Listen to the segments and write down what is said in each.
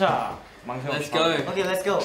Let's go. Okay, let's go.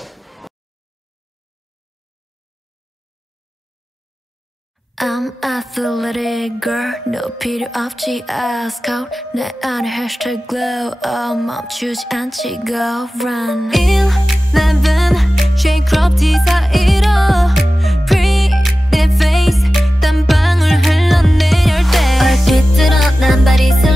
I'm athletic girl, 너 필요 없지 아스카운 내 안에 hashtag glow. Oh, 멈추지 않지 go run. 1, 11, J-Crop 디사 1호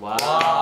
Wow. wow.